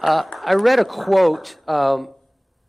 Uh, I read a quote um,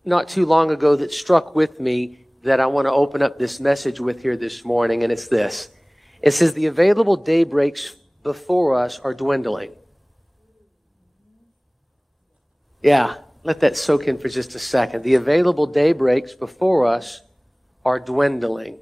not too long ago that struck with me that I want to open up this message with here this morning, and it's this. It says, The available daybreaks before us are dwindling. Yeah, let that soak in for just a second. The available daybreaks before us are dwindling.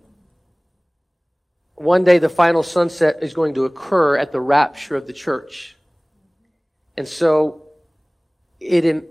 One day, the final sunset is going to occur at the rapture of the church. And so, it, it,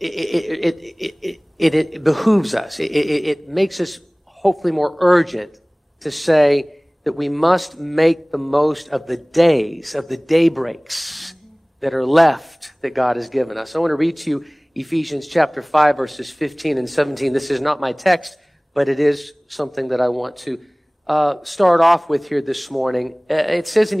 it, it, it behooves us. It, it makes us hopefully more urgent to say that we must make the most of the days, of the daybreaks that are left that God has given us. I want to read to you Ephesians chapter 5 verses 15 and 17. This is not my text, but it is something that I want to uh, start off with here this morning. Uh, it says in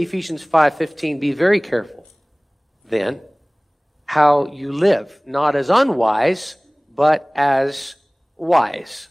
Ephesians 5:15, "Be very careful, then, how you live, not as unwise, but as wise,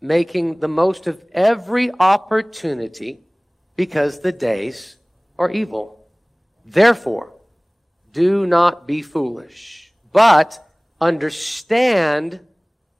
making the most of every opportunity, because the days are evil. Therefore, do not be foolish, but understand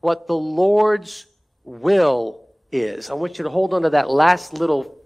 what the Lord's will is. I want you to hold on to that last little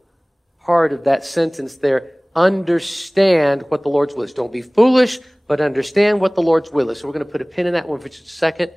part of that sentence there. Understand what the Lord's will is. Don't be foolish, but understand what the Lord's will is. So we're going to put a pin in that one for just a second.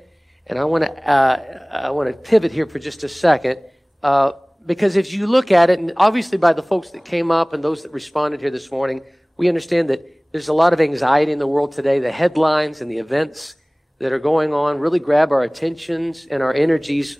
And I want to, uh, I want to pivot here for just a second. Uh, because if you look at it, and obviously by the folks that came up and those that responded here this morning, we understand that there's a lot of anxiety in the world today. The headlines and the events that are going on really grab our attentions and our energies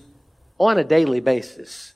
on a daily basis.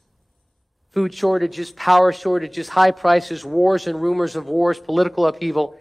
Food shortages, power shortages, high prices, wars and rumors of wars, political upheaval.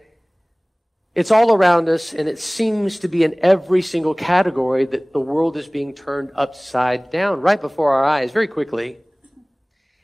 It's all around us, and it seems to be in every single category that the world is being turned upside down right before our eyes very quickly.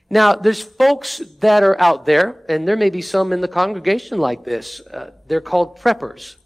Now, there's folks that are out there, and there may be some in the congregation like this. Uh, they're called preppers.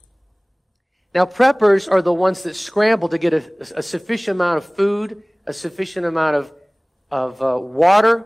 Now, preppers are the ones that scramble to get a, a sufficient amount of food, a sufficient amount of, of uh, water,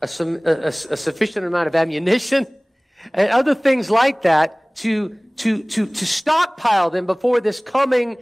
a, a, a sufficient amount of ammunition, and other things like that to, to, to, to stockpile them before this coming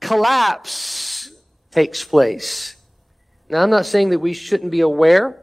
collapse takes place. Now, I'm not saying that we shouldn't be aware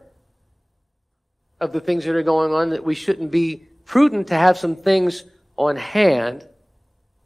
of the things that are going on, that we shouldn't be prudent to have some things on hand,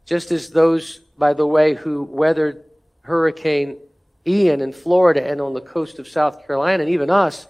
just as those, by the way, who weathered Hurricane Ian in Florida and on the coast of South Carolina, and even us,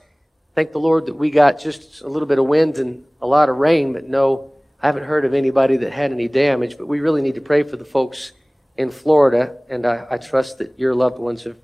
thank the Lord that we got just a little bit of wind and a lot of rain, but no, I haven't heard of anybody that had any damage. But we really need to pray for the folks in Florida, and I, I trust that your loved ones have,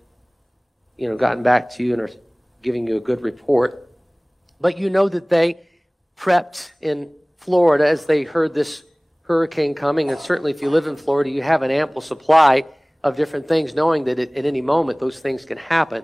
you know, gotten back to you and are giving you a good report. But you know that they prepped in Florida as they heard this hurricane coming. And certainly if you live in Florida, you have an ample supply of different things, knowing that at any moment those things can happen.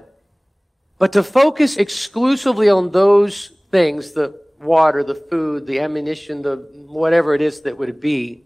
But to focus exclusively on those things, the water, the food, the ammunition, the whatever it is that would be,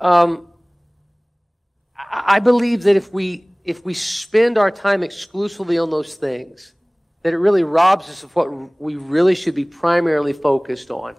um, I believe that if we if we spend our time exclusively on those things, that it really robs us of what we really should be primarily focused on.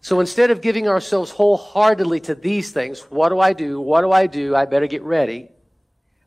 So instead of giving ourselves wholeheartedly to these things, what do I do? What do I do? I better get ready.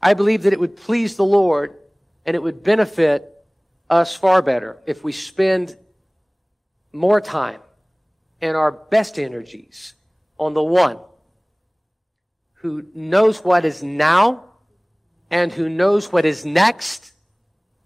I believe that it would please the Lord and it would benefit us far better if we spend more time and our best energies on the one who knows what is now and who knows what is next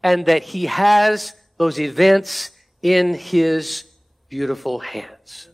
and that he has those events in his beautiful hands.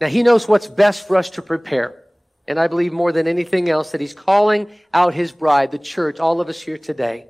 Now he knows what's best for us to prepare. And I believe more than anything else that he's calling out his bride, the church, all of us here today,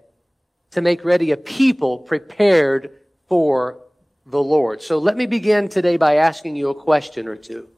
to make ready a people prepared for the Lord. So let me begin today by asking you a question or two.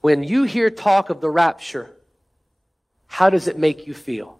When you hear talk of the rapture, how does it make you feel?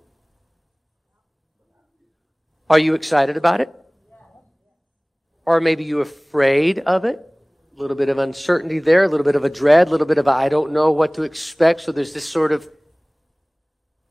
Are you excited about it? Or maybe you afraid of it? A little bit of uncertainty there, a little bit of a dread, a little bit of I don't know what to expect. So there's this sort of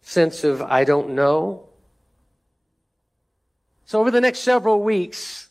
sense of I don't know. So over the next several weeks,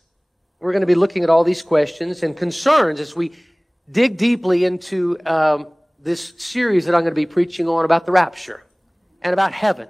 we're going to be looking at all these questions and concerns as we dig deeply into um, this series that I'm going to be preaching on about the rapture and about heaven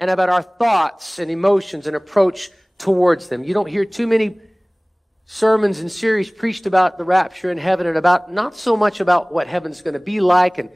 and about our thoughts and emotions and approach towards them. You don't hear too many sermons and series preached about the rapture and heaven and about not so much about what heaven's going to be like and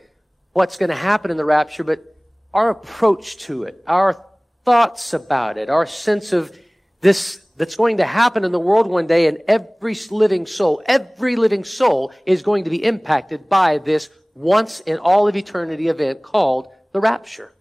what's going to happen in the rapture, but our approach to it, our thoughts about it, our sense of this that's going to happen in the world one day and every living soul, every living soul is going to be impacted by this once in all of eternity event called the rapture.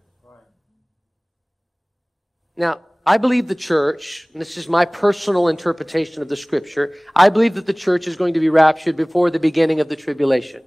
Now, I believe the church, and this is my personal interpretation of the scripture, I believe that the church is going to be raptured before the beginning of the tribulation.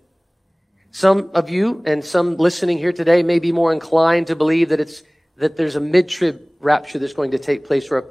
Some of you and some listening here today may be more inclined to believe that it's, that there's a mid-trib rapture that's going to take place or a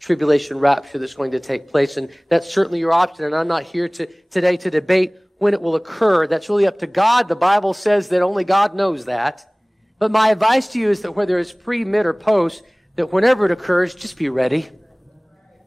post-tribulation rapture that's going to take place. And that's certainly your option. And I'm not here to, today to debate when it will occur. That's really up to God. The Bible says that only God knows that. But my advice to you is that whether it's pre, mid, or post, that whenever it occurs, just be ready.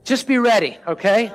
Just be ready, okay?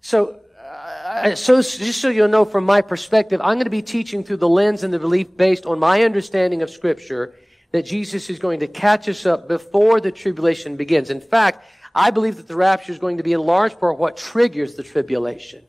So, uh, so just so you'll know from my perspective, I'm going to be teaching through the lens and the belief based on my understanding of Scripture that Jesus is going to catch us up before the tribulation begins. In fact, I believe that the rapture is going to be in large part what triggers the tribulation.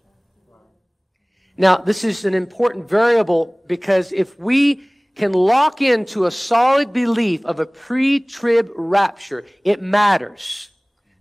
Now, this is an important variable because if we can lock into a solid belief of a pre-trib rapture, it matters.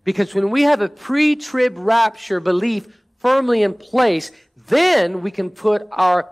Because when we have a pre-trib rapture belief firmly in place, then we can put our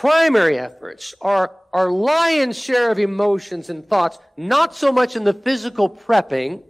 primary efforts, our, our lion's share of emotions and thoughts, not so much in the physical prepping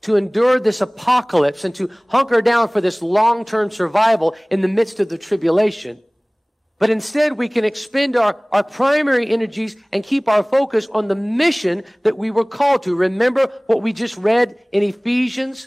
to endure this apocalypse and to hunker down for this long-term survival in the midst of the tribulation, but instead, we can expend our, our primary energies and keep our focus on the mission that we were called to. Remember what we just read in Ephesians?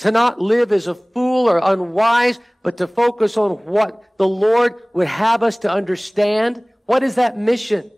To not live as a fool or unwise, but to focus on what the Lord would have us to understand. What is that mission?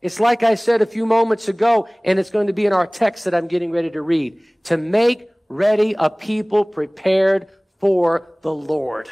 It's like I said a few moments ago, and it's going to be in our text that I'm getting ready to read. To make ready a people prepared for the Lord.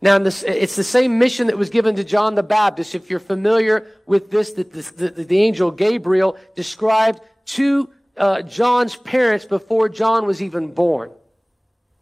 Now, it's the same mission that was given to John the Baptist. If you're familiar with this, that the, angel Gabriel described to uh, John's parents before John was even born.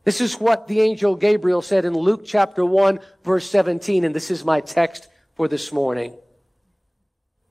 This is what the angel Gabriel said in Luke chapter 1, verse 17, and this is my text for this morning.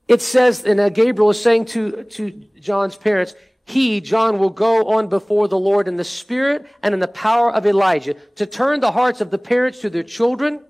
It says, and uh, Gabriel is saying to, to John's parents, he, John, will go on before the Lord in the spirit and in the power of Elijah to turn the hearts of the parents to their children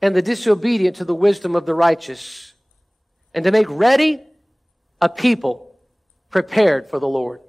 and the disobedient to the wisdom of the righteous and to make ready a people prepared for the Lord.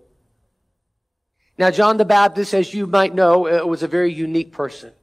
Now, John the Baptist, as you might know, uh, was a very unique person.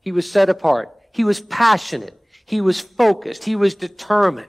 He was set apart. He was passionate. He was focused. He was determined.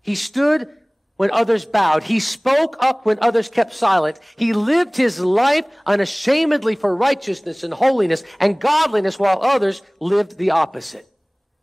He stood when others bowed. He spoke up when others kept silent. He lived his life unashamedly for righteousness and holiness and godliness while others lived the opposite.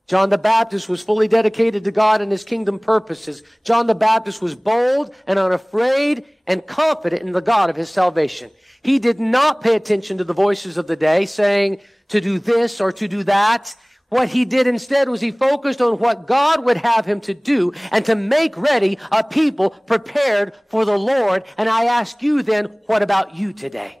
John the Baptist was fully dedicated to God and his kingdom purposes. John the Baptist was bold and unafraid and confident in the God of his salvation. He did not pay attention to the voices of the day saying to do this or to do that. What he did instead was he focused on what God would have him to do and to make ready a people prepared for the Lord. And I ask you then, what about you today?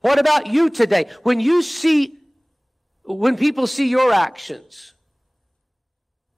What about you today? When you see, when people see your actions,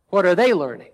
what are they learning?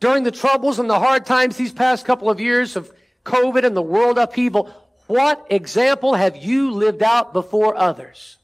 During the troubles and the hard times these past couple of years of COVID and the world upheaval, what example have you lived out before others?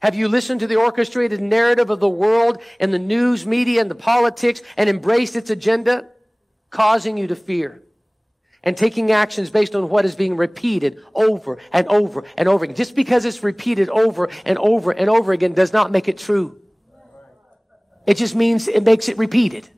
Have you listened to the orchestrated narrative of the world and the news media and the politics and embraced its agenda, causing you to fear? And taking actions based on what is being repeated over and over and over again. Just because it's repeated over and over and over again does not make it true. It just means it makes it repeated.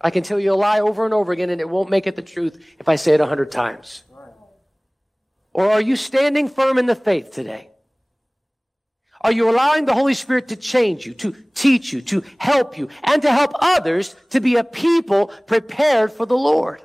I can tell you a lie over and over again and it won't make it the truth if I say it a hundred times. Or are you standing firm in the faith today? Are you allowing the Holy Spirit to change you, to teach you, to help you, and to help others to be a people prepared for the Lord?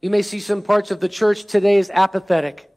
You may see some parts of the church today as apathetic,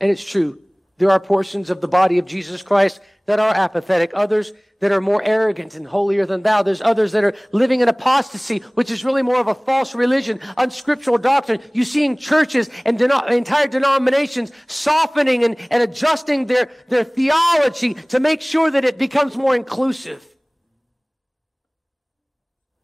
and it's true. There are portions of the body of Jesus Christ that are apathetic, others that are more arrogant and holier than thou. There's others that are living in apostasy, which is really more of a false religion, unscriptural doctrine. You see in churches and entire denominations softening and, and adjusting their, their theology to make sure that it becomes more inclusive.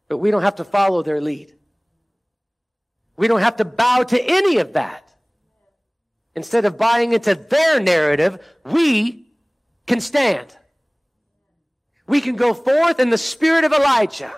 But we don't have to follow their lead. We don't have to bow to any of that. Instead of buying into their narrative, we can stand. We can go forth in the spirit of Elijah,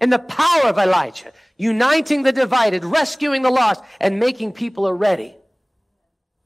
in the power of Elijah, uniting the divided, rescuing the lost, and making people ready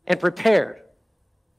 and prepared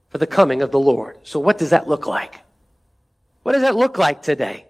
for the coming of the Lord. So what does that look like? What does that look like today?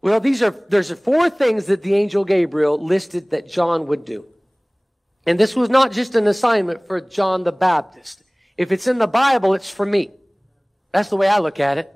Well, these are, there's four things that the angel Gabriel listed that John would do. And this was not just an assignment for John the Baptist. If it's in the Bible, it's for me. That's the way I look at it.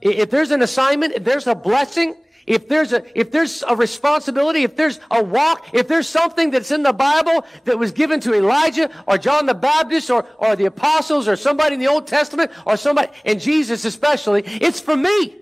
If there's an assignment, if there's a blessing, if there's a, if there's a responsibility, if there's a walk, if there's something that's in the Bible that was given to Elijah or John the Baptist or, or the apostles or somebody in the Old Testament or somebody, and Jesus especially, it's for me.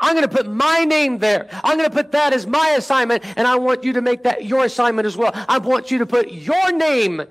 I'm going to put my name there. I'm going to put that as my assignment, and I want you to make that your assignment as well. I want you to put your name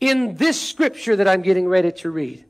in this scripture that I'm getting ready to read.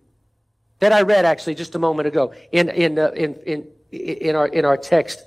That I read actually just a moment ago in, in, uh, in, in, in, our, in our text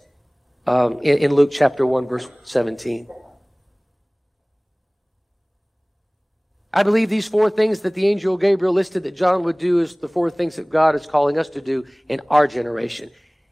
um, in, in Luke chapter 1, verse 17. I believe these four things that the angel Gabriel listed that John would do is the four things that God is calling us to do in our generation.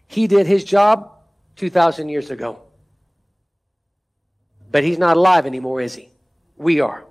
He did his job 2,000 years ago. But he's not alive anymore, is he? We are.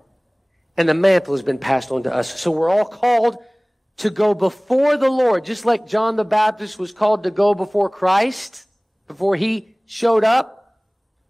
And the mantle has been passed on to us. So we're all called to go before the Lord, just like John the Baptist was called to go before Christ, before he showed up.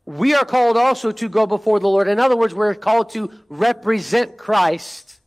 We are called also to go before the Lord. In other words, we're called to represent Christ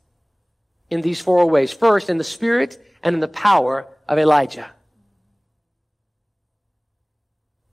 in these four ways. First, in the spirit and in the power of Elijah.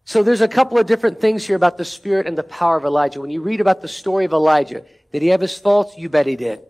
So there's a couple of different things here about the spirit and the power of Elijah. When you read about the story of Elijah, did he have his faults? You bet he did.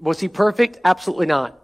Was he perfect? Absolutely not.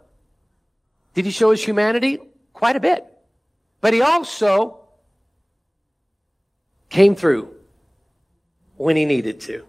Did he show his humanity? Quite a bit. But he also came through when he needed to.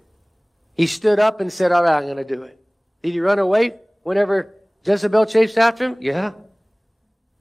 He stood up and said, all right, I'm going to do it. Did he run away whenever Jezebel chased after him? Yeah.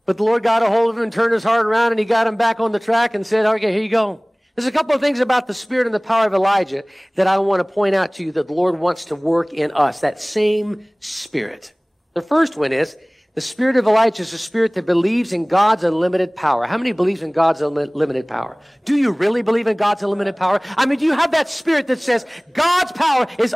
But the Lord got a hold of him and turned his heart around and he got him back on the track and said, okay, here you go. There's a couple of things about the spirit and the power of Elijah that I want to point out to you that the Lord wants to work in us. That same spirit. The first one is the spirit of Elijah is a spirit that believes in God's unlimited power. How many believes in God's unlimited power? Do you really believe in God's unlimited power? I mean, do you have that spirit that says God's power is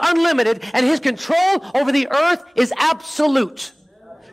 unlimited and his control over the earth is absolute?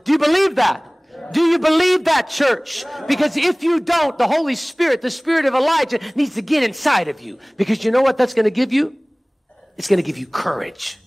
Do you believe that? Do you believe that, church? Because if you don't, the Holy Spirit, the Spirit of Elijah, needs to get inside of you. Because you know what that's going to give you? It's going to give you courage.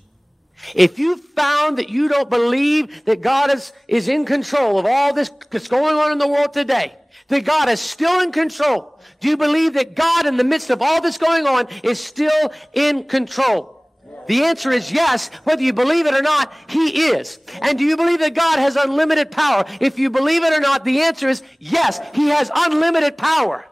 If you found that you don't believe that God is, is in control of all this that's going on in the world today, that God is still in control, do you believe that God in the midst of all this going on is still in control? The answer is yes. Whether you believe it or not, He is. And do you believe that God has unlimited power? If you believe it or not, the answer is yes. He has unlimited power.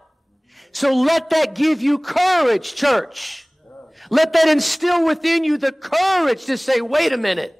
So let that give you courage, church. Let that instill within you the courage to say, wait a minute.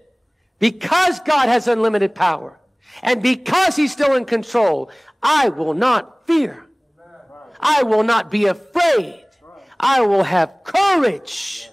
Because God has unlimited power and because He's still in control, I will not fear. I will not be afraid. I will have courage.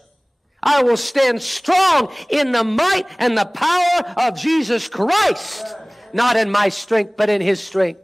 I will stand strong in the might and the power of Jesus Christ. Not in my strength, but in His strength.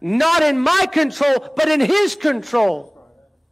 Not in my control, but in His control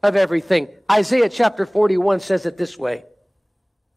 of everything. Isaiah chapter 41 says it this way,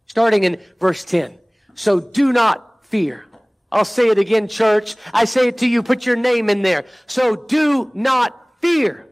starting in verse 10. So do not fear. I'll say it again, church. I say it to you. Put your name in there. So do not fear.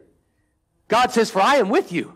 God says, for I am with you.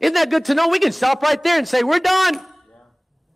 Isn't that good to know? We can stop right there and say, we're done.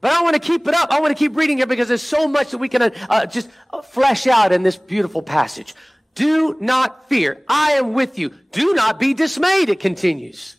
But I want to keep it up. I want to keep reading it because there's so much that we can uh, uh, just uh, flesh out in this beautiful passage. Do not fear. I am with you. Do not be dismayed, it continues.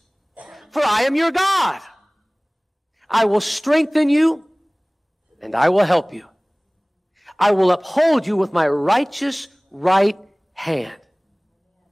For I am your God. I will strengthen you and I will help you. I will uphold you with my righteous right hand.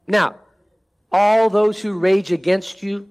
Now, all those who rage against you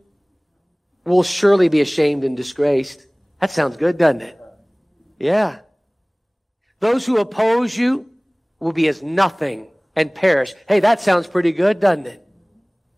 will surely be ashamed and disgraced. That sounds good, doesn't it? Yeah. Those who oppose you will be as nothing and perish. Hey, that sounds pretty good, doesn't it?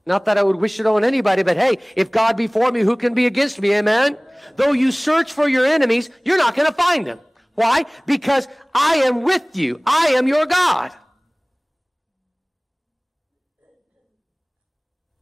Not that I would wish it on anybody, but hey, if God be for me, who can be against me? Amen? Though you search for your enemies, you're not going to find them. Why? Because I am with you. I am your God.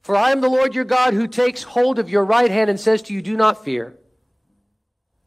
For I am the Lord your God who takes hold of your right hand and says to you, do not fear.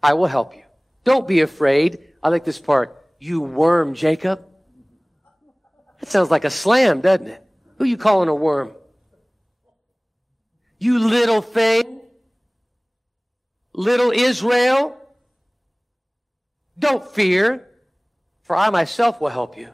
I will help you. Don't be afraid. I like this part. You worm, Jacob. That sounds like a slam, doesn't it? Who you calling a worm? You little thing. Little Israel. Don't fear, for I myself will help you,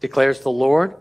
declares the Lord,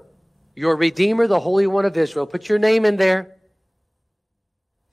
your Redeemer, the Holy One of Israel. Put your name in there.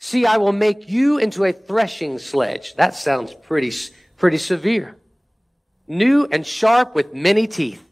See, I will make you into a threshing sledge. That sounds pretty, pretty severe. New and sharp with many teeth.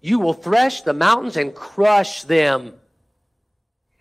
You will thresh the mountains and crush them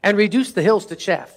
and reduce the hills to chaff.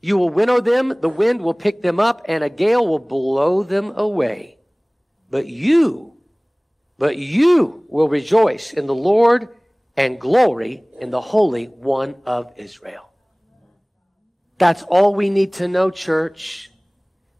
You will winnow them, the wind will pick them up, and a gale will blow them away. But you, but you will rejoice in the Lord and glory in the Holy One of Israel. That's all we need to know, church.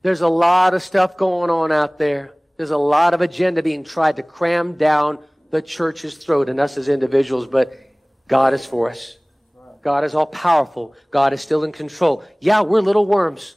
There's a lot of stuff going on out there. There's a lot of agenda being tried to cram down the church's throat and us as individuals, but God is for us. God is all powerful. God is still in control. Yeah, we're little worms.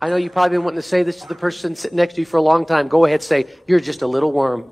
I know you've probably been wanting to say this to the person sitting next to you for a long time. Go ahead, say, you're just a little worm.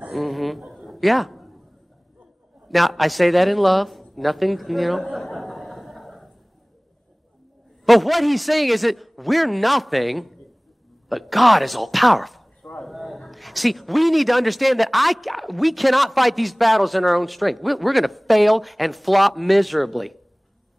Mm-hmm. Yeah. Now, I say that in love. Nothing, you know. But what he's saying is that we're nothing, but God is all powerful. See, we need to understand that I, we cannot fight these battles in our own strength. We're, we're going to fail and flop miserably.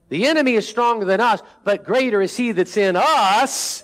The enemy is stronger than us, but greater is he that's in us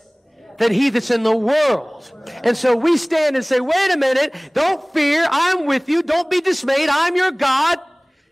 than he that's in the world. And so we stand and say, wait a minute, don't fear, I'm with you, don't be dismayed, I'm your God.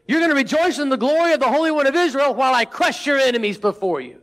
You're going to rejoice in the glory of the Holy One of Israel while I crush your enemies before you.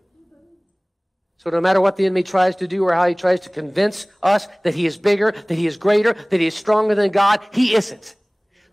So no matter what the enemy tries to do or how he tries to convince us that he is bigger, that he is greater, that he is stronger than God, he isn't.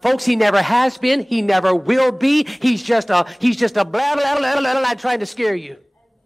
Folks, he never has been. He never will be. He's just a, he's just a blah, blah, blah, blah, blah, trying to scare you.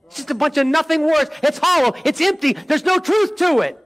It's just a bunch of nothing words. It's hollow. It's empty. There's no truth to it.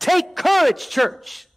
Take courage, church.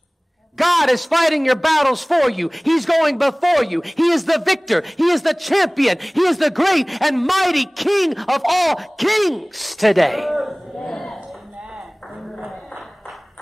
God is fighting your battles for you. He's going before you. He is the victor. He is the champion. He is the great and mighty King of all kings today.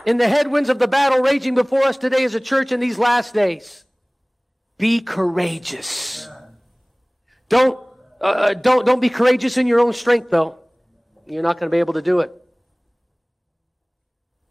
In the headwinds of the battle raging before us today as a church in these last days, be courageous. Don't, uh, uh don't, don't be courageous in your own strength though. You're not going to be able to do it.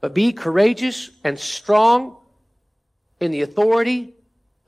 But be courageous and strong in the authority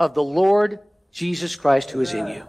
of the Lord Jesus Christ who is in you.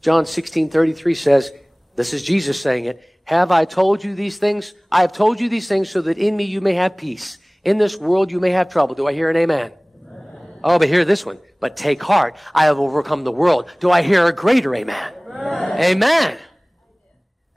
John 16, 33 says, this is Jesus saying it, have I told you these things? I have told you these things so that in me you may have peace. In this world you may have trouble. Do I hear an amen? amen. Oh, but hear this one. But take heart. I have overcome the world. Do I hear a greater amen? Amen. amen.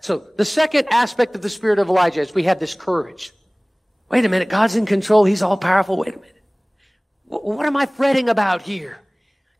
So the second aspect of the spirit of Elijah is we have this courage. Wait a minute. God's in control. He's all powerful. Wait a minute. What am I fretting about here?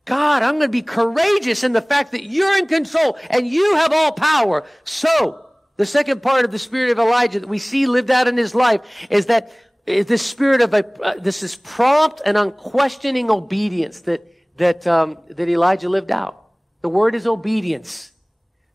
God, I'm going to be courageous in the fact that you're in control and you have all power. So, the second part of the spirit of Elijah that we see lived out in his life is that is this spirit of a, uh, this is prompt and unquestioning obedience that that um, that Elijah lived out. The word is obedience.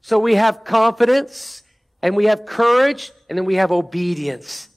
So we have confidence and we have courage and then we have obedience.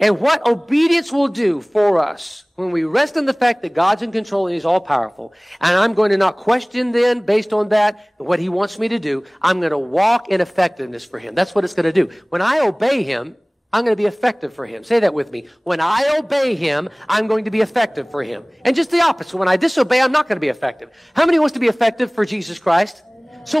And what obedience will do for us when we rest in the fact that God's in control and He's all powerful, and I'm going to not question then, based on that, what He wants me to do, I'm going to walk in effectiveness for Him. That's what it's going to do. When I obey Him, I'm going to be effective for Him. Say that with me. When I obey Him, I'm going to be effective for Him. And just the opposite. When I disobey, I'm not going to be effective. How many wants to be effective for Jesus Christ? So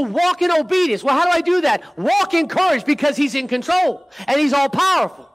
walk in obedience. Well, how do I do that? Walk in courage because He's in control and He's all powerful.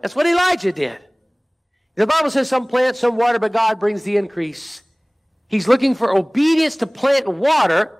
That's what Elijah did. The Bible says some plant, some water, but God brings the increase. He's looking for obedience to plant and water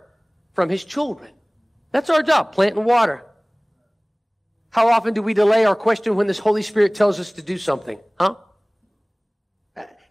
from his children. That's our job, plant and water. How often do we delay our question when this Holy Spirit tells us to do something? Huh?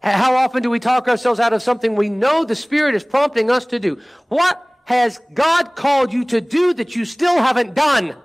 How often do we talk ourselves out of something we know the Spirit is prompting us to do? What has God called you to do that you still haven't done?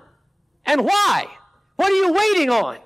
And why? What are you waiting on?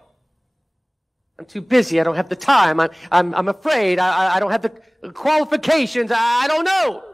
I'm too busy. I don't have the time. I'm, I'm, I'm afraid. I, I don't have the qualifications. I, I don't know.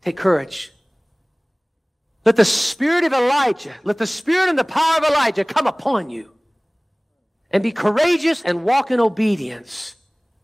Take courage. Let the spirit of Elijah, let the spirit and the power of Elijah come upon you. And be courageous and walk in obedience.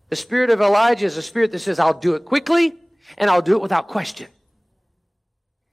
The spirit of Elijah is a spirit that says, I'll do it quickly and I'll do it without question.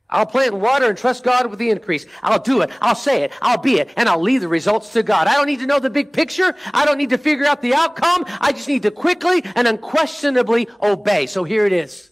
I'll plant water and trust God with the increase. I'll do it. I'll say it. I'll be it. And I'll leave the results to God. I don't need to know the big picture. I don't need to figure out the outcome. I just need to quickly and unquestionably obey. So here it is.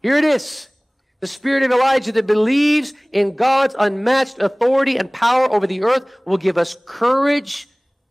Here it is. The spirit of Elijah that believes in God's unmatched authority and power over the earth will give us courage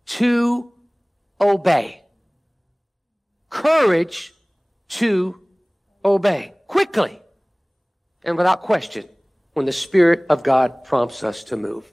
to obey. Courage to obey quickly and without question when the Spirit of God prompts us to move.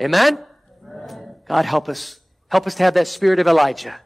Amen? Amen? God help us. Help us to have that spirit of Elijah.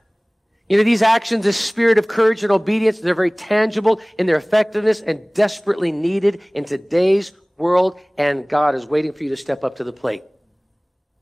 You know, these actions, this spirit of courage and obedience, they're very tangible in their effectiveness and desperately needed in today's world. And God is waiting for you to step up to the plate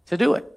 to do it.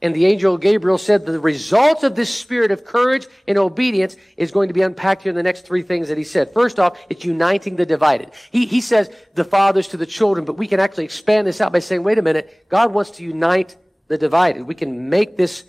And the angel Gabriel said the result of this spirit of courage and obedience is going to be unpacked here in the next three things that he said. First off, it's uniting the divided. He, he says the fathers to the children, but we can actually expand this out by saying, wait a minute, God wants to unite the divided. We can make this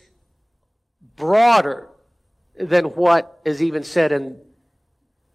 broader than what is even said in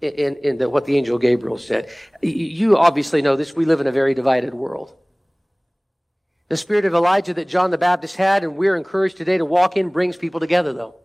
in, in the, what the angel Gabriel said. You obviously know this. We live in a very divided world. The spirit of Elijah that John the Baptist had, and we're encouraged today to walk in, brings people together, though.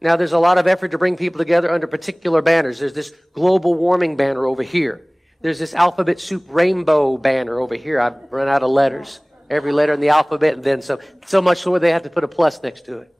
Now, there's a lot of effort to bring people together under particular banners. There's this global warming banner over here. There's this alphabet soup rainbow banner over here. I've run out of letters. Every letter in the alphabet, and then so, so much so they have to put a plus next to it.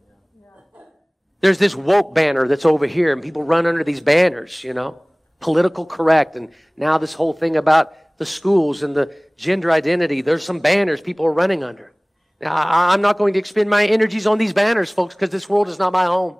There's this woke banner that's over here, and people run under these banners, you know, political correct. And now this whole thing about the schools and the gender identity, there's some banners people are running under. Now, I'm not going to expend my energies on these banners, folks, because this world is not my home.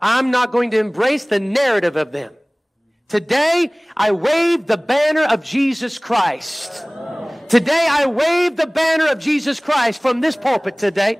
I'm not going to embrace the narrative of them. Today, I wave the banner of Jesus Christ. Today, I wave the banner of Jesus Christ from this pulpit today.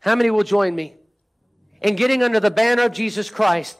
How many will join me in getting under the banner of Jesus Christ?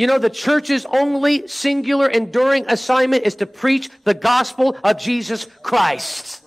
You know, the church's only singular enduring assignment is to preach the gospel of Jesus Christ.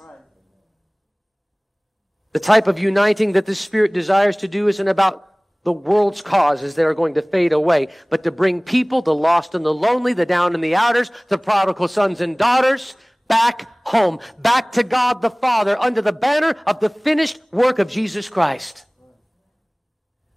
The type of uniting that the Spirit desires to do isn't about the world's causes that are going to fade away, but to bring people, the lost and the lonely, the down and the outers, the prodigal sons and daughters, back home, back to God the Father under the banner of the finished work of Jesus Christ.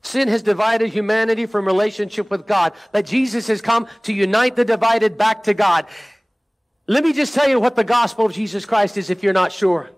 Sin has divided humanity from relationship with God, but Jesus has come to unite the divided back to God. Let me just tell you what the gospel of Jesus Christ is if you're not sure.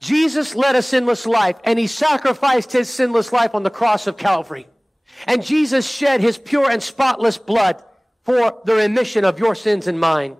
Jesus led a sinless life and he sacrificed his sinless life on the cross of Calvary. And Jesus shed his pure and spotless blood for the remission of your sins and mine.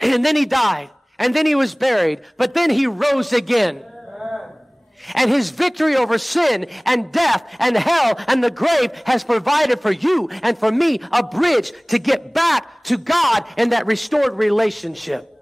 And then he died and then he was buried, but then he rose again. And his victory over sin and death and hell and the grave has provided for you and for me a bridge to get back to God in that restored relationship.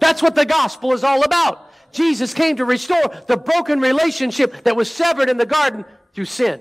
That's what the gospel is all about. Jesus came to restore the broken relationship that was severed in the garden through sin.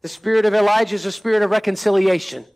The spirit of Elijah is a spirit of reconciliation.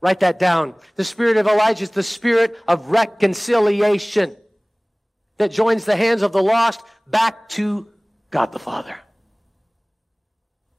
Write that down. The spirit of Elijah is the spirit of reconciliation that joins the hands of the lost back to God the Father.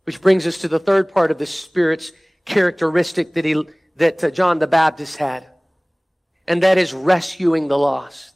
Which brings us to the third part of the Spirit's characteristic that he, that uh, John the Baptist had. And that is rescuing the lost.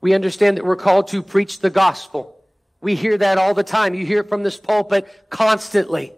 We understand that we're called to preach the gospel. We hear that all the time. You hear it from this pulpit constantly.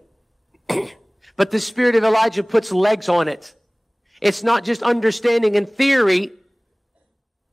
but the spirit of Elijah puts legs on it. It's not just understanding in theory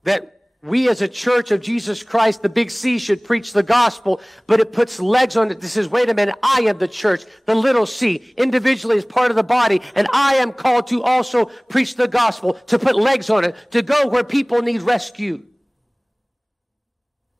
that We as a church of Jesus Christ, the big C should preach the gospel, but it puts legs on it. This says, wait a minute, I am the church, the little c, individually as part of the body, and I am called to also preach the gospel, to put legs on it, to go where people need rescue.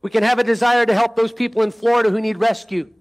We can have a desire to help those people in Florida who need rescue.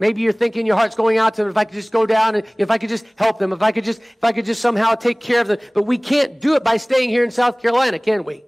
Maybe you're thinking your heart's going out to them. If I could just go down and if I could just help them, if I could just, if I could just somehow take care of them. But we can't do it by staying here in South Carolina, can we?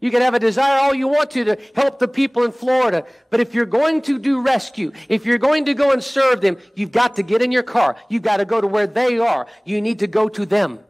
You can have a desire all you want to to help the people in Florida. But if you're going to do rescue, if you're going to go and serve them, you've got to get in your car. You've got to go to where they are. You need to go to them.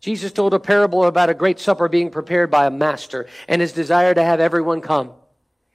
Jesus told a parable about a great supper being prepared by a master and his desire to have everyone come.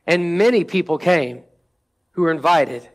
And many people came who were invited,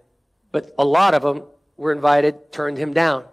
but a lot of them were invited, turned him down,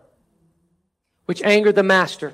which angered the master.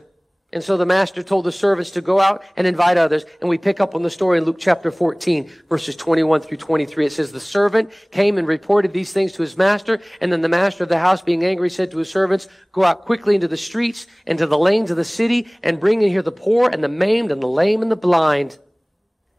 And so the master told the servants to go out and invite others. And we pick up on the story in Luke chapter 14, verses 21 through 23. It says, the servant came and reported these things to his master. And then the master of the house, being angry, said to his servants, go out quickly into the streets and to the lanes of the city and bring in here the poor and the maimed and the lame and the blind.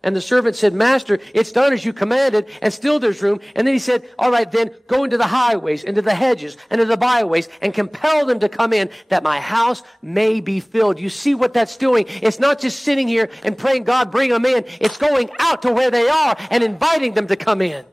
And the servant said, Master, it's done as you commanded, and still there's room. And then he said, All right, then go into the highways, into the hedges, and into the byways, and compel them to come in, that my house may be filled. You see what that's doing? It's not just sitting here and praying, God, bring them in. It's going out to where they are and inviting them to come in.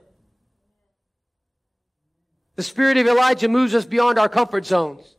The spirit of Elijah moves us beyond our comfort zones.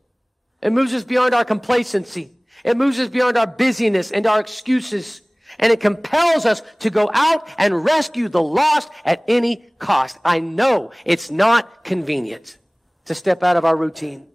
It moves us beyond our complacency. It moves us beyond our busyness and our excuses. And it compels us to go out and rescue the lost at any cost. I know it's not convenient to step out of our routine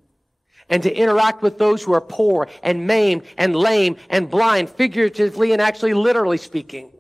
and to interact with those who are poor and maimed and lame and blind, figuratively and actually literally speaking.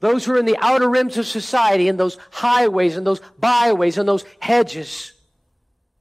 Those who are in the outer rims of society, in those highways and those byways and those hedges,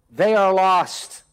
they are lost.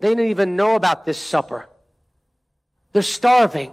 They didn't even know about this supper. They're starving.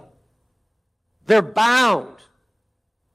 They're bound.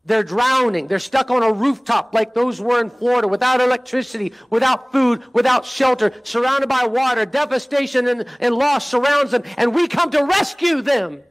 They're drowning. They're stuck on a rooftop like those were in Florida without electricity, without food, without shelter, surrounded by water. Devastation and, and loss surrounds them. And we come to rescue them.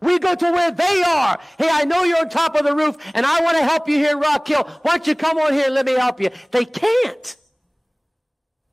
We go to where they are. Hey, I know you're on top of the roof and I want to help you here in Rock Hill. Why don't you come on here and let me help you? They can't.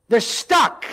They're stuck.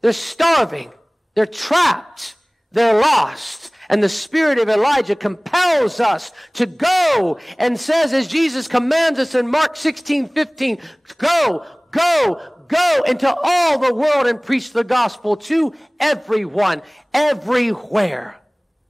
They're starving. They're trapped. They're lost. And the spirit of Elijah compels us to go and says, as Jesus commands us in Mark 16, 15, go, go, go into all the world and preach the gospel to everyone, everywhere.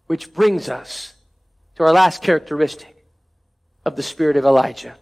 Which brings us to our last characteristic of the spirit of Elijah,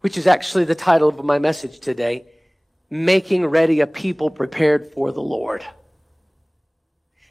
which is actually the title of my message today, making ready a people prepared for the Lord.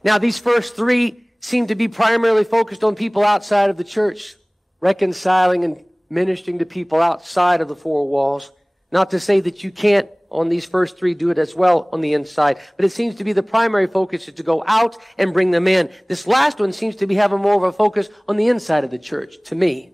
Now, these first three seem to be primarily focused on people outside of the church, reconciling and ministering to people outside of the four walls. Not to say that you can't on these first three do it as well on the inside, but it seems to be the primary focus is to go out and bring them in. This last one seems to be having more of a focus on the inside of the church, to me.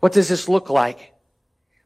What does this look like?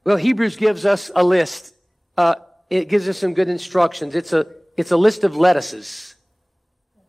Well, Hebrews gives us a list. Uh, it gives us some good instructions. It's a, it's a list of lettuces.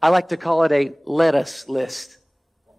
I like to call it a lettuce list.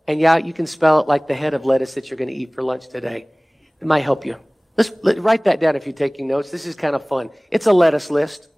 And yeah, you can spell it like the head of lettuce that you're going to eat for lunch today. It might help you. Let's let, write that down if you're taking notes. This is kind of fun. It's a lettuce list.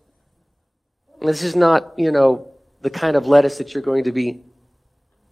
This is not, you know, the kind of lettuce that you're going to be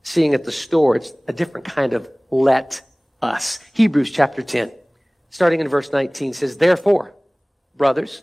seeing at the store. It's a different kind of let us. Hebrews chapter 10, starting in verse 19 says, Therefore, brothers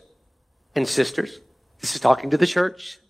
and sisters, this is talking to the church,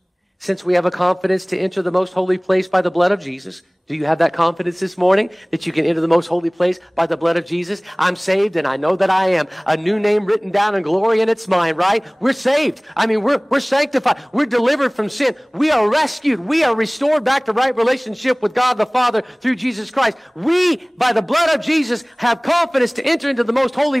since we have a confidence to enter the most holy place by the blood of Jesus. Do you have that confidence this morning that you can enter the most holy place by the blood of Jesus? I'm saved and I know that I am. A new name written down in glory and it's mine, right? We're saved. I mean, we're, we're sanctified. We're delivered from sin. We are rescued. We are restored back to right relationship with God the Father through Jesus Christ. We, by the blood of Jesus, have confidence to enter into the most holy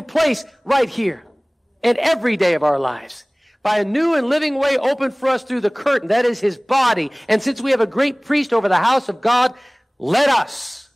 place right here and every day of our lives by a new and living way opened for us through the curtain. That is his body. And since we have a great priest over the house of God, let us.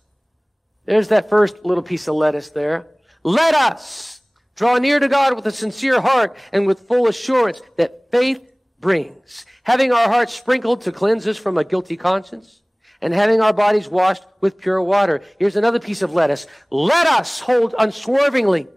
There's that first little piece of lettuce there. Let us draw near to God with a sincere heart and with full assurance that faith brings. Having our hearts sprinkled to cleanse us from a guilty conscience and having our bodies washed with pure water. Here's another piece of lettuce. Let us hold unswervingly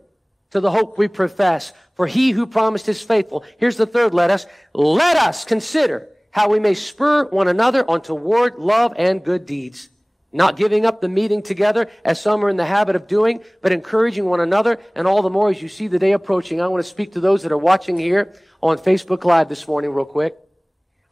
to the hope we profess, for he who promised is faithful. Here's the third let us. Let us consider how we may spur one another on toward love and good deeds not giving up the meeting together as some are in the habit of doing, but encouraging one another, and all the more as you see the day approaching. I want to speak to those that are watching here on Facebook Live this morning real quick.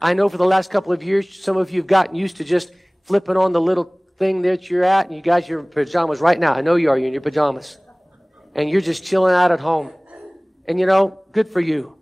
I know for the last couple of years, some of you have gotten used to just flipping on the little thing that you're at, and you guys, your pajamas right now. I know you are, you're in your pajamas. And you're just chilling out at home. And you know, good for you.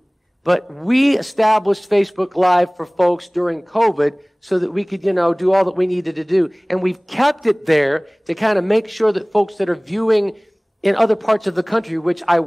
But we established Facebook Live for folks during COVID so that we could, you know, do all that we needed to do. And we've kept it there to kind of make sure that folks that are viewing in other parts of the country, which I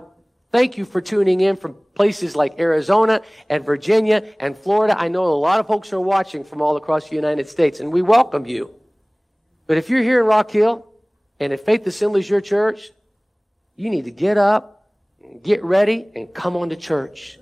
thank you for tuning in from places like Arizona and Virginia and Florida. I know a lot of folks are watching from all across the United States, and we welcome you. But if you're here in Rock Hill, and if Faith Assembly is your church, you need to get up, get ready, and come on to church.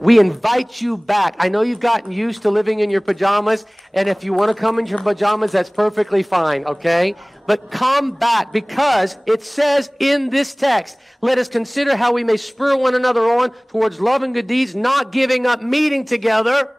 We invite you back. I know you've gotten used to living in your pajamas, and if you want to come in your pajamas, that's perfectly fine, okay? But come back because it says in this text, let us consider how we may spur one another on towards love and good deeds, not giving up meeting together.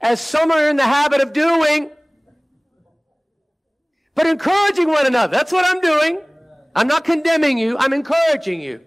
As some are in the habit of doing, but encouraging one another. That's what I'm doing. I'm not condemning you. I'm encouraging you.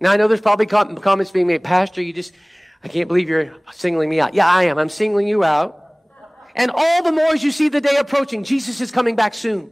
Now I know there's probably comments being made, Pastor, you just, I can't believe you're singling me out. Yeah, I am. I'm singling you out. And all the more as you see the day approaching, Jesus is coming back soon.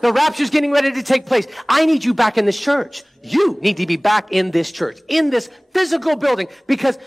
The rapture's getting ready to take place. I need you back in this church. You need to be back in this church, in this physical building, because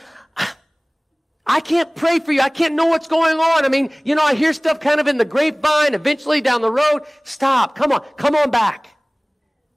I can't pray for you. I can't know what's going on. I mean, you know, I hear stuff kind of in the grapevine, eventually down the road. Stop. Come on. Come on back.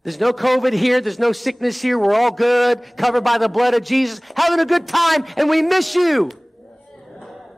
There's no COVID here. There's no sickness here. We're all good, covered by the blood of Jesus, having a good time, and we miss you.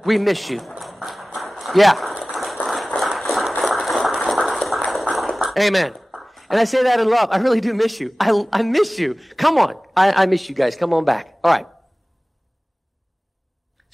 We miss you. Yeah. Amen. And I say that in love. I really do miss you. I, I miss you. Come on. I, I miss you guys. Come on back. All right.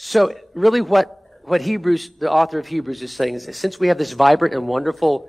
So really what, what Hebrews, the author of Hebrews is saying is this. Since we have this vibrant and wonderful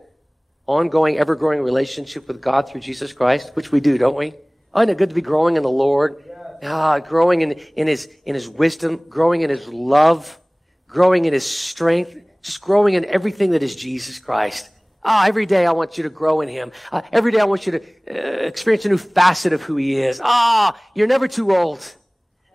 ongoing, ever growing relationship with God through Jesus Christ, which we do, don't we? Oh, isn't it good to be growing in the Lord? Ah, growing in, in his, in his wisdom, growing in his love, growing in his strength, just growing in everything that is Jesus Christ. Ah, every day I want you to grow in him. Uh, every day I want you to uh, experience a new facet of who he is. Ah, you're never too old.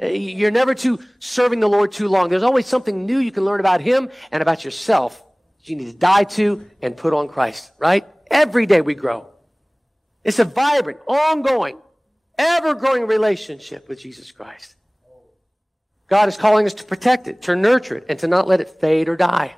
Uh, you're never too serving the Lord too long. There's always something new you can learn about him and about yourself you need to die to and put on Christ, right? Every day we grow. It's a vibrant, ongoing, ever growing relationship with Jesus Christ. God is calling us to protect it, to nurture it, and to not let it fade or die.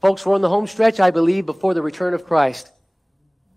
Folks, we're on the home stretch, I believe, before the return of Christ.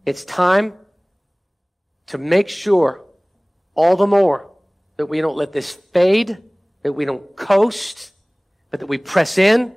It's time to make sure all the more that we don't let this fade, that we don't coast, but that we press in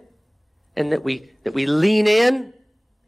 and that we, that we lean in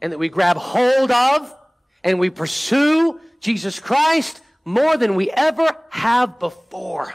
and that we grab hold of and we pursue Jesus Christ more than we ever have before.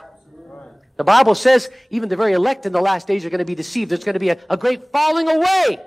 The Bible says even the very elect in the last days are going to be deceived. There's going to be a, a great falling away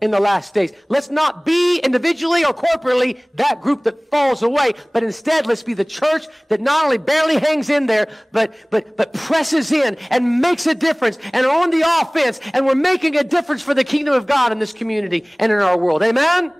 in the last days. Let's not be individually or corporately that group that falls away, but instead let's be the church that not only barely hangs in there, but, but, but presses in and makes a difference and are on the offense and we're making a difference for the kingdom of God in this community and in our world. Amen?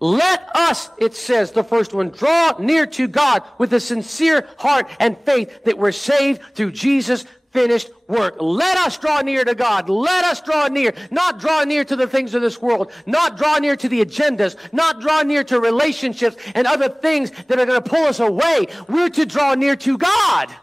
Let us, it says, the first one, draw near to God with a sincere heart and faith that we're saved through Jesus finished work. Let us draw near to God. Let us draw near. Not draw near to the things of this world. Not draw near to the agendas. Not draw near to relationships and other things that are going to pull us away. We're to draw near to God.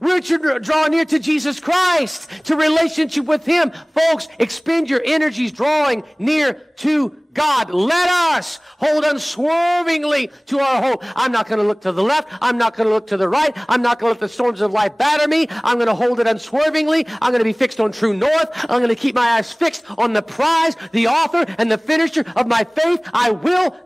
We're to draw near to Jesus Christ, to relationship with Him. Folks, expend your energies drawing near to God. Let us hold unswervingly to our hope. I'm not going to look to the left. I'm not going to look to the right. I'm not going to let the storms of life batter me. I'm going to hold it unswervingly. I'm going to be fixed on true north. I'm going to keep my eyes fixed on the prize, the author, and the finisher of my faith. I will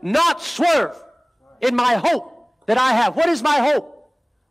not swerve in my hope that I have. What is my hope?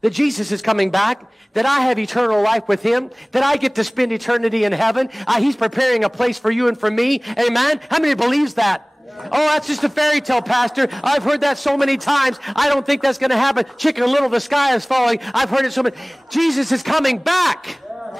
That Jesus is coming back, that I have eternal life with Him, that I get to spend eternity in heaven. Uh, he's preparing a place for you and for me. Amen. How many believes that? Oh, that's just a fairy tale, Pastor. I've heard that so many times. I don't think that's going to happen. Chicken Little, the sky is falling. I've heard it so many. Jesus is coming back.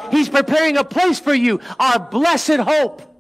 He's preparing a place for you. Our blessed hope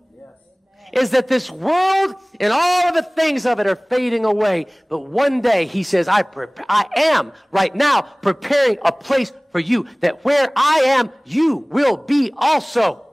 is that this world and all of the things of it are fading away. But one day he says, I, I am right now preparing a place for you that where I am, you will be also.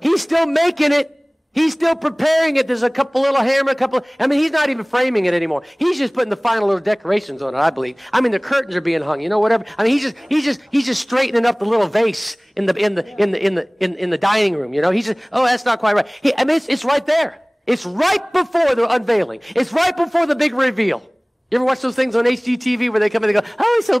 He's still making it. He's still preparing it. There's a couple little hammer, a couple. I mean, he's not even framing it anymore. He's just putting the final little decorations on it. I believe. I mean, the curtains are being hung. You know, whatever. I mean, he's just he's just he's just straightening up the little vase in the in the in the in the in, in the dining room. You know, he's just oh, that's not quite right. He, I mean, it's, it's right there. It's right before the unveiling. It's right before the big reveal. You ever watch those things on HGTV where they come and they go, oh, he's so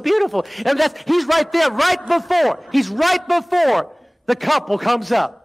beautiful. And that's, he's right there, right before. He's right before the couple comes up.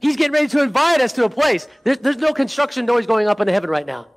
He's getting ready to invite us to a place. There's, there's no construction noise going up into heaven right now.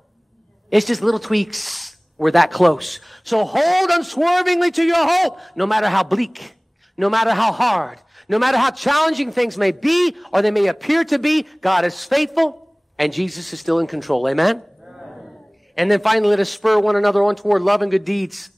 It's just little tweaks. We're that close. So hold unswervingly to your hope, no matter how bleak, no matter how hard, no matter how challenging things may be or they may appear to be. God is faithful and Jesus is still in control. Amen? Amen. And then finally, let us spur one another on toward love and good deeds.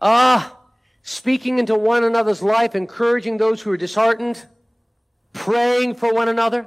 Ah, speaking into one another's life, encouraging those who are disheartened praying for one another,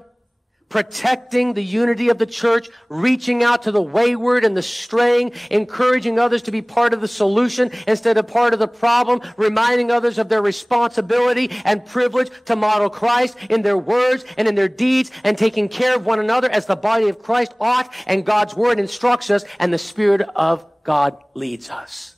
protecting the unity of the church, reaching out to the wayward and the straying, encouraging others to be part of the solution instead of part of the problem, reminding others of their responsibility and privilege to model Christ in their words and in their deeds and taking care of one another as the body of Christ ought and God's word instructs us and the Spirit of God leads us.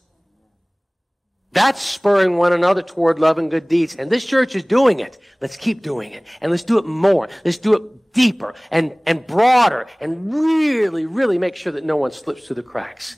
That's spurring one another toward love and good deeds. And this church is doing it. Let's keep doing it. And let's do it more. Let's do it deeper and, and broader and really, really make sure that no one slips through the cracks.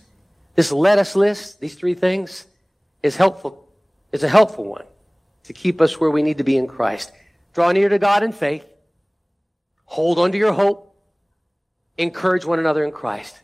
This let us list, these three things, is helpful. It's a helpful one to keep us where we need to be in Christ. Draw near to God in faith. Hold on to your hope. Encourage one another in Christ.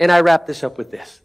And I wrap this up with this.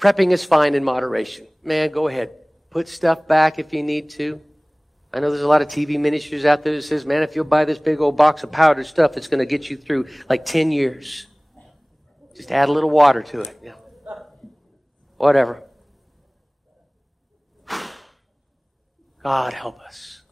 Prepping is fine in moderation. Man, go ahead. Put stuff back if you need to. I know there's a lot of TV ministries out there that says, man, if you'll buy this big old box of powdered stuff, it's going to get you through like 10 years. Just add a little water to it. Yeah. Whatever. God help us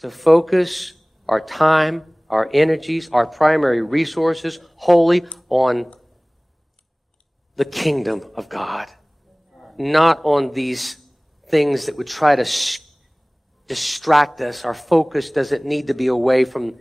to focus our time, our energies, our primary resources wholly on the kingdom of God, not on these things that would try to sh- distract us. Our focus doesn't need to be away from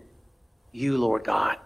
you, Lord God.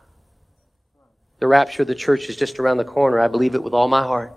The rapture of the church is just around the corner. I believe it with all my heart.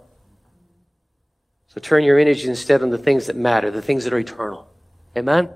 So turn your energy instead on the things that matter, the things that are eternal. Amen?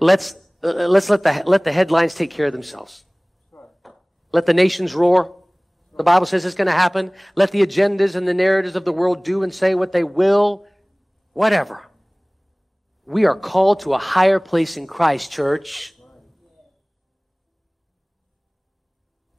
Let's, uh, let's let the, let the headlines take care of themselves. Let the nations roar. The Bible says it's going to happen. Let the agendas and the narratives of the world do and say what they will. Whatever. We are called to a higher place in Christ, church.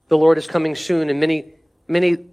The Lord is coming soon, and many, many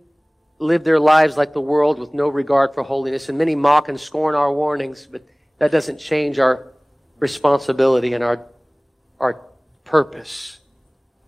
live their lives like the world with no regard for holiness, and many mock and scorn our warnings, but that doesn't change our responsibility and our, our purpose.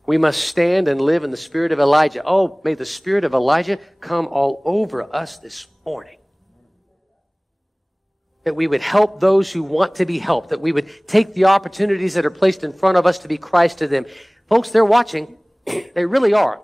We must stand and live in the spirit of Elijah. Oh, may the spirit of Elijah come all over us this morning. That we would help those who want to be helped. That we would take the opportunities that are placed in front of us to be Christ to them. Folks, they're watching. they really are.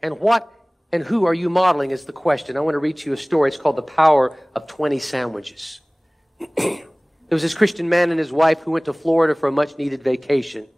And what and who are you modeling is the question. I want to read to you a story. It's called The Power of 20 Sandwiches. there was this Christian man and his wife who went to Florida for a much needed vacation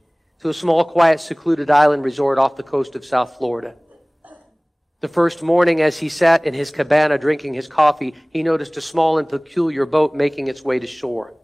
to a small, quiet, secluded island resort off the coast of South Florida. The first morning, as he sat in his cabana drinking his coffee, he noticed a small and peculiar boat making its way to shore.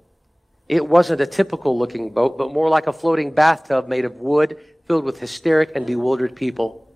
It wasn't a typical looking boat, but more like a floating bathtub made of wood filled with hysteric and bewildered people.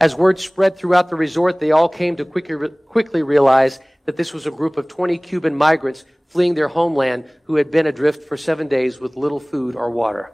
As word spread throughout the resort, they all came to quickly, quickly realize that this was a group of 20 Cuban migrants fleeing their homeland who had been adrift for seven days with little food or water.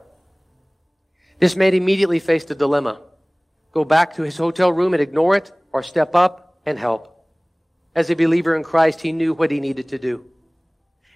This man immediately faced a dilemma. Go back to his hotel room and ignore it, or step up and help. As a believer in Christ, he knew what he needed to do.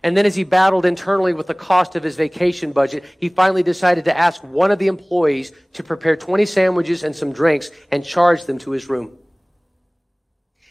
And then as he battled internally with the cost of his vacation budget, he finally decided to ask one of the employees to prepare 20 sandwiches and some drinks and charge them to his room.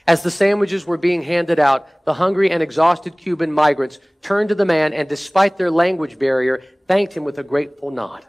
As the sandwiches were being handed out, the hungry and exhausted Cuban migrants turned to the man and despite their language barrier, thanked him with a grateful nod.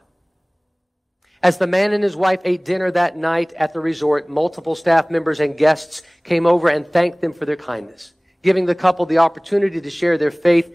As the man and his wife ate dinner that night at the resort, multiple staff members and guests came over and thanked them for their kindness, giving the couple the opportunity to share their faith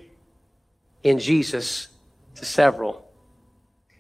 in Jesus to several.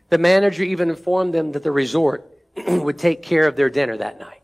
The manager even informed them that the resort would take care of their dinner that night.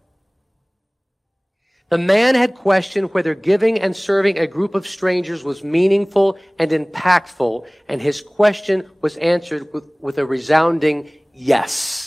The man had questioned whether giving and serving a group of strangers was meaningful and impactful, and his question was answered with, with a resounding yes.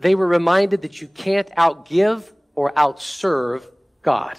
They were reminded that you can't outgive or outserve God.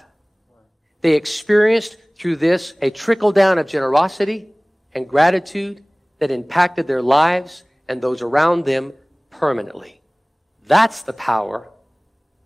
They experienced through this a trickle down of generosity and gratitude that impacted their lives and those around them permanently. That's the power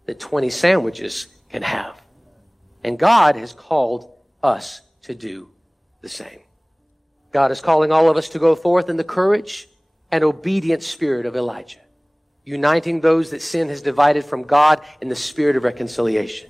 that 20 sandwiches can have. And God has called us to do the same. God is calling all of us to go forth in the courage and obedient spirit of Elijah, uniting those that sin has divided from God in the spirit of reconciliation,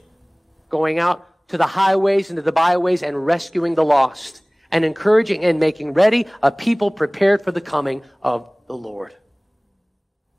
going out to the highways and to the byways and rescuing the lost, and encouraging and making ready a people prepared for the coming of the Lord.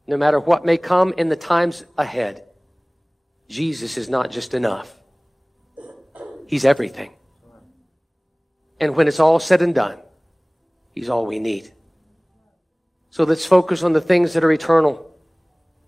No matter what may come in the times ahead, Jesus is not just enough. He's everything. And when it's all said and done, He's all we need. So let's focus on the things that are eternal.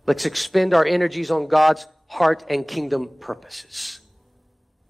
Let's expend our energies on God's heart and kingdom purposes.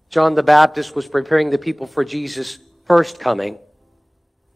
John the Baptist was preparing the people for Jesus' first coming.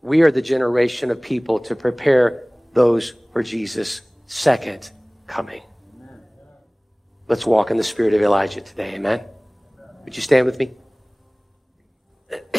We are the generation of people to prepare those for Jesus' second coming. Let's walk in the spirit of Elijah today. Amen. Would you stand with me?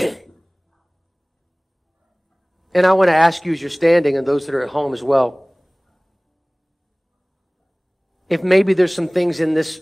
and I want to ask you as you're standing and those that are at home as well. If maybe there's some things in this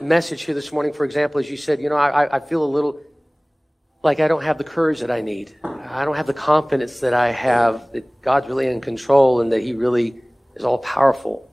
message here this morning, for example, as you said, you know, I, I feel a little like I don't have the courage that I need. I don't have the confidence that I have that God's really in control and that He really is all powerful.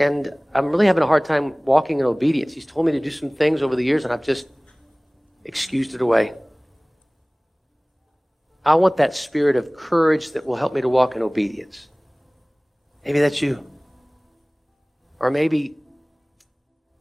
And I'm really having a hard time walking in obedience. He's told me to do some things over the years, and I've just excused it away. I want that spirit of courage that will help me to walk in obedience. Maybe that's you. Or maybe,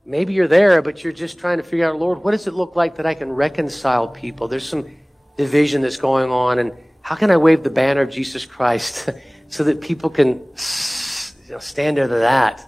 maybe you're there, but you're just trying to figure out, Lord, what does it look like that I can reconcile people? There's some division that's going on, and how can I wave the banner of Jesus Christ so that people can you know, stand under that?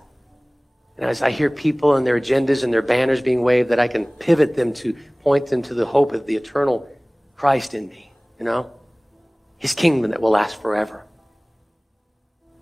And as I hear people and their agendas and their banners being waved, that I can pivot them to point them to the hope of the eternal Christ in me, you know? His kingdom that will last forever.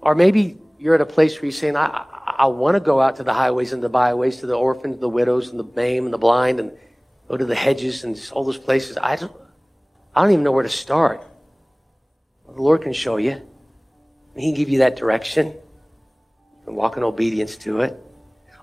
Or maybe you're at a place where you're saying, I, I, want to go out to the highways and the byways, to the orphans, the widows, and the maimed, and the blind, and go to the hedges and all those places. I don't, I don't even know where to start. Well, the Lord can show you. He can give you that direction. and walk in obedience to it.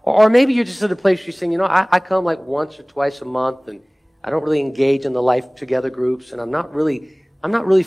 Or, maybe you're just at a place where you're saying, you know, I, I come like once or twice a month and I don't really engage in the life together groups and I'm not really, I'm not really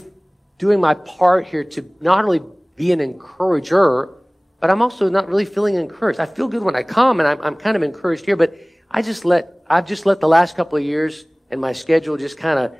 doing my part here to not only be an encourager, but I'm also not really feeling encouraged. I feel good when I come and I'm, I'm kind of encouraged here, but I just let, I've just let the last couple of years and my schedule just kind of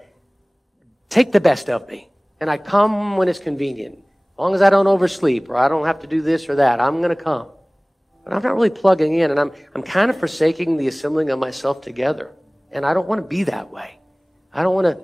take the best of me. And I come when it's convenient. As long as I don't oversleep or I don't have to do this or that, I'm going to come. But I'm not really plugging in and I'm, I'm kind of forsaking the assembling of myself together. And I don't want to be that way. I don't want to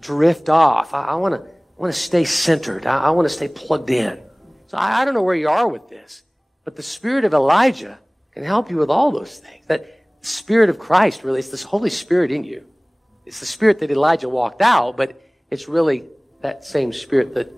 drift off. I, I want to, want to stay centered. I, I, want to stay plugged in. So I, I don't know where you are with this, but the spirit of Elijah can help you with all those things. That spirit of Christ really, it's this Holy Spirit in you. It's the spirit that Elijah walked out, but it's really that same spirit that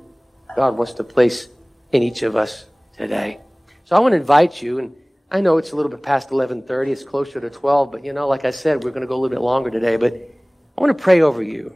God wants to place in each of us today. So I want to invite you, and I know it's a little bit past 11:30. It's closer to 12, but you know, like I said, we're going to go a little bit longer today. But I want to pray over you.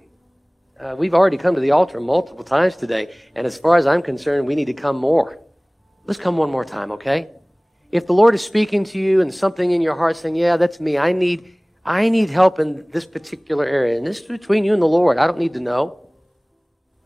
Uh, we've already come to the altar multiple times today, and as far as I'm concerned, we need to come more. Let's come one more time, okay? If the Lord is speaking to you and something in your heart saying, "Yeah, that's me. I need, I need help in this particular area. And this is between you and the Lord. I don't need to know.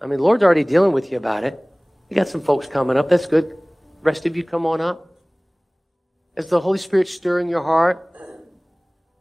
I mean, the Lord's already dealing with you about it. You got some folks coming up. That's good. rest of you come on up. As the Holy Spirit stirring your heart,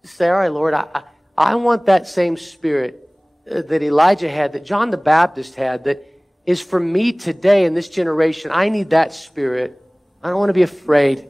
say, all right, Lord, I, I, I want that same spirit Uh, that Elijah had, that John the Baptist had, that is for me today in this generation. I need that spirit. I don't want to be afraid.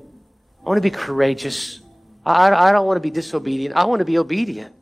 I want to be courageous. I, I don't want to be disobedient. I want to be obedient.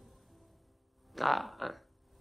I,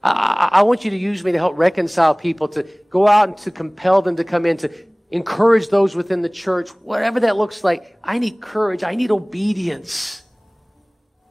I, I want you to use me to help reconcile people, to go out and to compel them to come in, to encourage those within the church, whatever that looks like. I need courage. I need obedience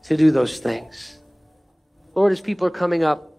to do those things. Lord, as people are coming up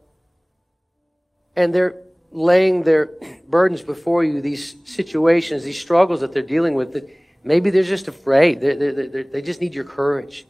and they're laying their burdens before you, these situations, these struggles that they're dealing with, that Maybe they're just afraid. They're, they're, they're, they just need your courage.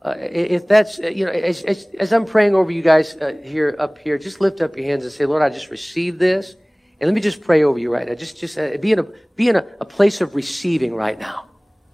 Uh, if that's, uh, you know, as, as, as, I'm praying over you guys uh, here, up here, just lift up your hands and say, Lord, I just received this. And let me just pray over you right now. Just, just uh, be in, a, be in a, a place of receiving right now.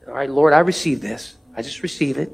All right, Lord, I receive this. I just receive it.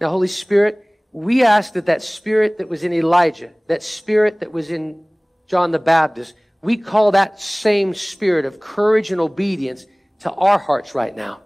Now, Holy Spirit, we ask that that spirit that was in Elijah, that spirit that was in John the Baptist, we call that same spirit of courage and obedience to our hearts right now.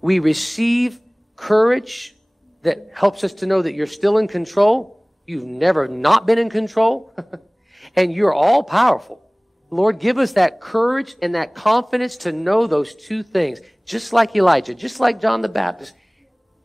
We receive courage that helps us to know that you're still in control. You've never not been in control. and you're all powerful. Lord, give us that courage and that confidence to know those two things. Just like Elijah, just like John the Baptist.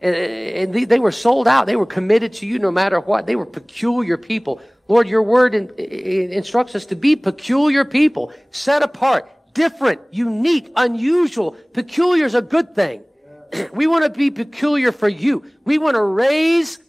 And, they were sold out. They were committed to you no matter what. They were peculiar people. Lord, your word instructs us to be peculiar people, set apart, different, unique, unusual. Peculiar is a good thing. we want to be peculiar for you. We want to raise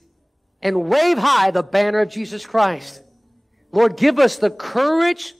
and wave high the banner of Jesus Christ. Lord, give us the courage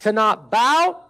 to not bow,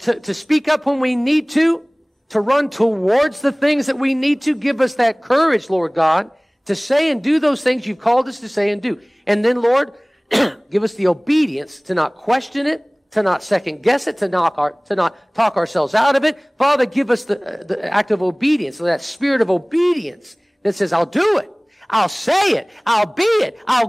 to, to speak up when we need to, to run towards the things that we need to. Give us that courage, Lord God, to say and do those things you've called us to say and do. And then, Lord, give us the obedience to not question it, to not second guess it, to not, our, to not talk ourselves out of it. Father, give us the, uh, the act of obedience, that spirit of obedience that says, I'll do it. I'll say it. I'll be it. I'll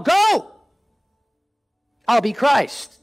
go. I'll be Christ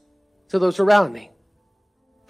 to those around me.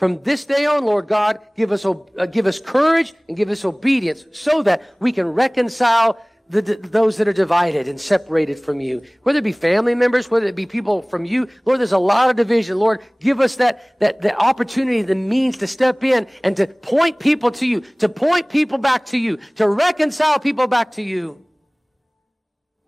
From this day on, Lord God, give us, uh, give us courage and give us obedience so that we can reconcile the, those that are divided and separated from you. Whether it be family members, whether it be people from you. Lord, there's a lot of division. Lord, give us that, that, that opportunity, the means to step in and to point people to you, to point people back to you, to reconcile people back to you.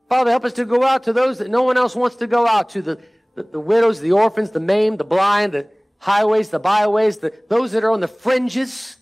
Father, help us to go out to those that no one else wants to go out to, the, the, the widows, the orphans, the maimed, the blind, the highways, the byways, the, those that are on the fringes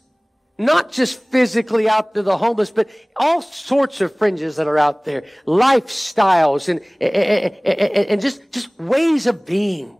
not just physically out to the homeless, but all sorts of fringes that are out there, lifestyles and, and, and, just, just ways of being.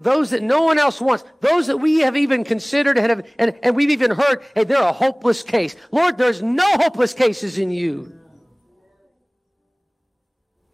Those that no one else wants, those that we have even considered and, have, and, and we've even heard, hey, they're a hopeless case. Lord, there's no hopeless cases in you.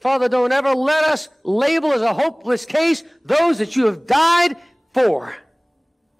Father, don't ever let us label as a hopeless case those that you have died for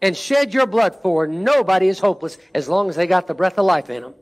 and shed your blood for, nobody is hopeless as long as they got the breath of life in them.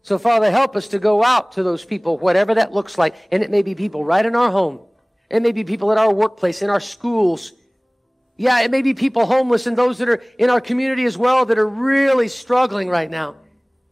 So Father, help us to go out to those people, whatever that looks like. And it may be people right in our home. It may be people at our workplace, in our schools. Yeah, it may be people homeless and those that are in our community as well that are really struggling right now.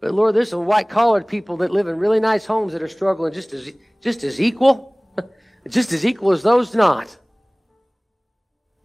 But Lord, there's some white collared people that live in really nice homes that are struggling just as, just as equal, just as equal as those not.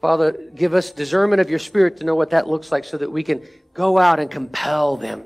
Father, give us discernment of your spirit to know what that looks like so that we can go out and compel them.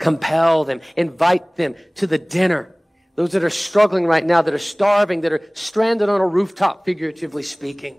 Compel them. Invite them to the dinner. Those that are struggling right now, that are starving, that are stranded on a rooftop, figuratively speaking.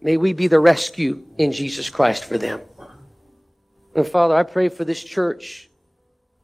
May we be the rescue in Jesus Christ for them. And Father, I pray for this church.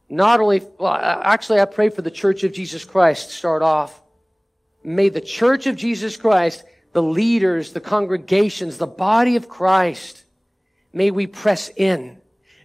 Not only, well, actually, I pray for the church of Jesus Christ to start off. May the church of Jesus Christ the leaders, the congregations, the body of Christ. May we press in.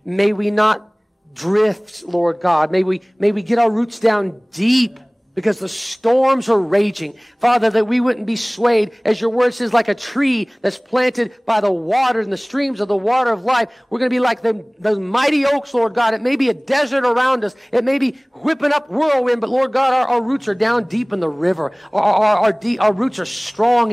May we not drift, Lord God. May we, may we get our roots down deep because the storms are raging. Father, that we wouldn't be swayed, as your word says, like a tree that's planted by the water and the streams of the water of life. We're going to be like the, those mighty oaks, Lord God. It may be a desert around us. It may be whipping up whirlwind, but Lord God, our, our roots are down deep in the river. Our, our, our, de- our roots are strong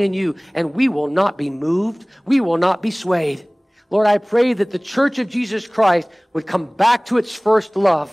in you, and we will not be moved. We will not be swayed. Lord, I pray that the church of Jesus Christ would come back to its first love,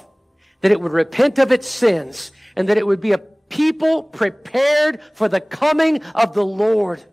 that it would repent of its sins, and that it would be a people prepared for the coming of the Lord.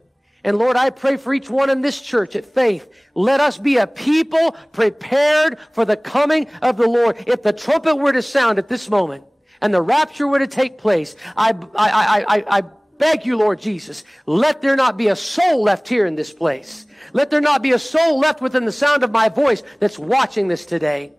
And Lord, I pray for each one in this church at faith. Let us be a people prepared for the coming of the Lord. If the trumpet were to sound at this moment and the rapture were to take place, I, I, I, I, beg you, Lord Jesus, let there not be a soul left here in this place. Let there not be a soul left within the sound of my voice that's watching this today.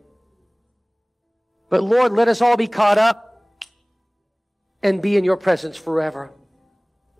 But Lord, let us all be caught up and be in your presence forever.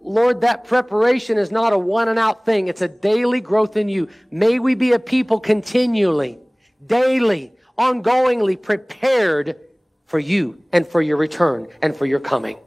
Lord, that preparation is not a one and out thing. It's a daily growth in you. May we be a people continually, daily, ongoingly prepared for you and for your return and for your coming.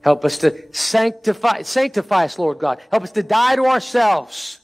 Help us to sanctify, sanctify us, Lord God. Help us to die to ourselves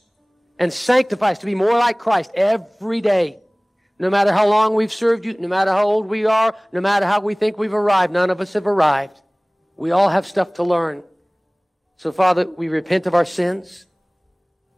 and sanctify us to be more like Christ every day. No matter how long we've served you, no matter how old we are, no matter how we think we've arrived, none of us have arrived. We all have stuff to learn. So, Father, we repent of our sins.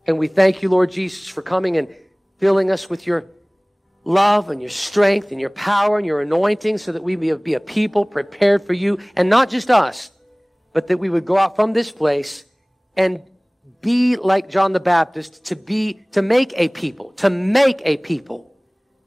And we thank you, Lord Jesus, for coming and filling us with your love and your strength and your power and your anointing so that we may be a people prepared for you. And not just us, but that we would go out from this place and be like John the Baptist, to be, to make a people, to make a people,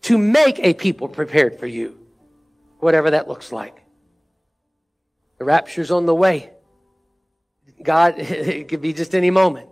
to make a people prepared for you. Whatever that looks like. The rapture's on the way. God, it could be just any moment.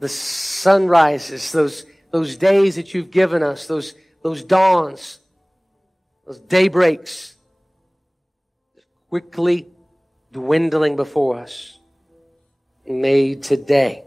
The sunrises, those, those days that you've given us, those, those dawns, those daybreaks, quickly dwindling before us. May today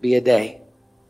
be a day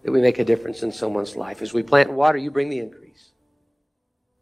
that we make a difference in someone's life. As we plant water, you bring the increase.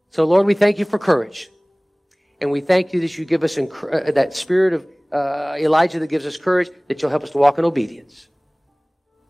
So Lord, we thank you for courage. And we thank you that you give us inc- uh, that spirit of uh, Elijah that gives us courage, that you'll help us to walk in obedience.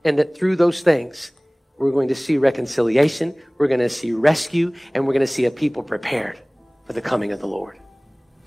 And that through those things, we're going to see reconciliation, we're going to see rescue, and we're going to see a people prepared for the coming of the Lord.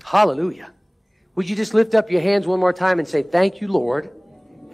Hallelujah. Would you just lift up your hands one more time and say, Thank you, Lord.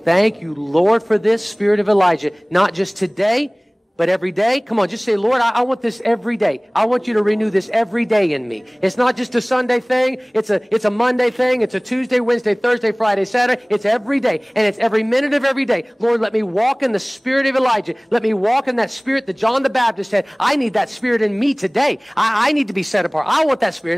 Thank you, Lord, for this spirit of Elijah. Not just today, but every day, come on, just say, Lord, I, I, want this every day. I want you to renew this every day in me. It's not just a Sunday thing. It's a, it's a Monday thing. It's a Tuesday, Wednesday, Thursday, Friday, Saturday. It's every day. And it's every minute of every day. Lord, let me walk in the spirit of Elijah. Let me walk in that spirit that John the Baptist said, I need that spirit in me today. I, I need to be set apart. I want that spirit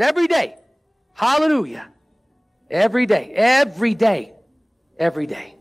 every day. Hallelujah. Every day. Every day. Every day.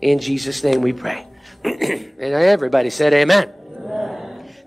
In Jesus' name we pray. and everybody said amen blood.